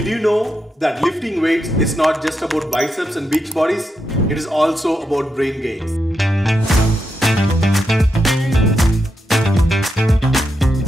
Did you know that lifting weights is not just about biceps and beach bodies? It is also about brain gains.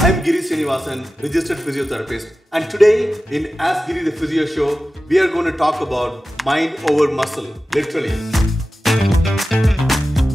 I'm Giri Srinivasan, registered physiotherapist, and today in Ask Giri the Physio Show, we are going to talk about mind over muscle, literally.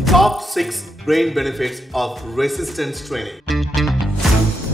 Top 6 brain benefits of resistance training.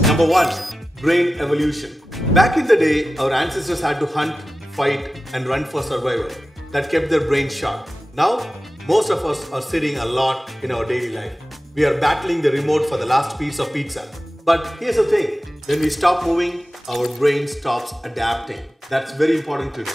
Number 1 Brain evolution. Back in the day, our ancestors had to hunt, fight, and run for survival. That kept their brains sharp. Now, most of us are sitting a lot in our daily life. We are battling the remote for the last piece of pizza. But here's the thing when we stop moving, our brain stops adapting. That's very important to know.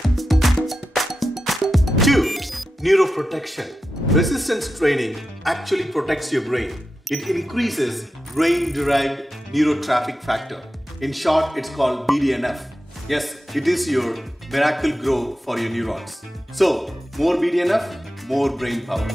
Two, neuroprotection. Resistance training actually protects your brain. It increases brain derived neurotrophic factor. In short, it's called BDNF. Yes, it is your Miracle-Gro for your neurons. So, more BDNF, more brain power.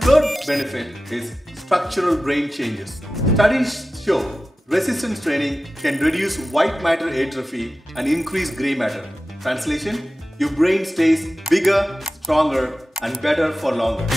Third benefit is structural brain changes. Studies show resistance training can reduce white matter atrophy and increase gray matter. Translation Your brain stays bigger, stronger, and better for longer.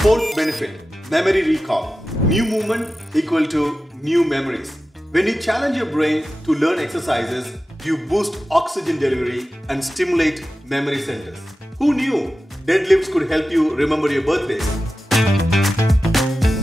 Fourth benefit memory recall. New movement equal to new memories. When you challenge your brain to learn exercises, you boost oxygen delivery and stimulate memory centers. Who knew deadlifts could help you remember your birthdays?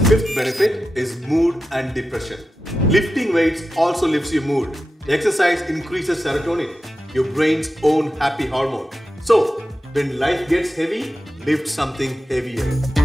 Fifth benefit is mood and depression. Lifting weights also lifts your mood. Exercise increases serotonin, your brain's own happy hormone. So, when life gets heavy, lift something heavier.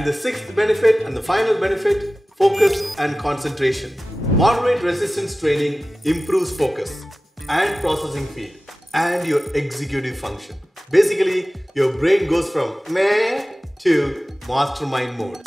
And the sixth benefit and the final benefit focus and concentration. Moderate resistance training improves focus and processing speed and your executive function. Basically, your brain goes from meh to mastermind mode.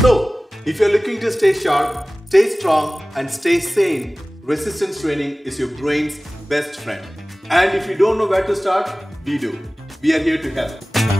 So, if you're looking to stay sharp, stay strong, and stay sane, resistance training is your brain's best friend. And if you don't know where to start, we do. We are here to help.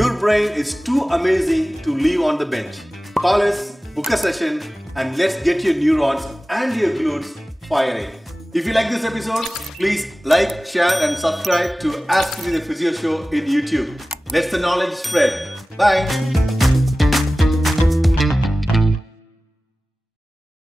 Your brain is too amazing to leave on the bench. Call us, book a session, and let's get your neurons and your glutes firing. If you like this episode, please like, share, and subscribe to Ask Me the Physio Show in YouTube. Let the knowledge spread. Bye.